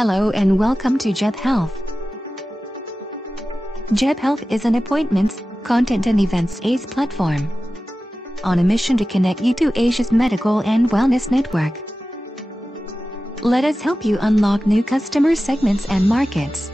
Hello and welcome to Jebhealth. Jeb Health is an appointments, content and events ACE platform. On a mission to connect you to Asia's medical and wellness network. Let us help you unlock new customer segments and markets.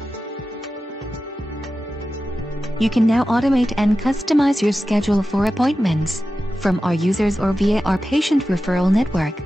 You can now automate and customize your schedule for appointments from our users or via our patient referral network.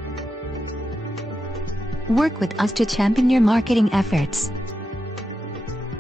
Work with us to champion your marketing efforts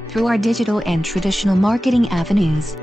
through our digital and traditional marketing avenues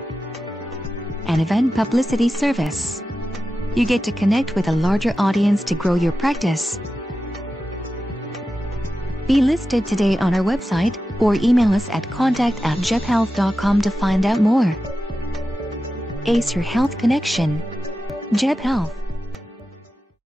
and event publicity service. You get to connect with a larger audience to grow your practice. Be listed today on our website or email us at contact at jebhealth.com to find out more. Ace Your Health Connection. Jebhealth.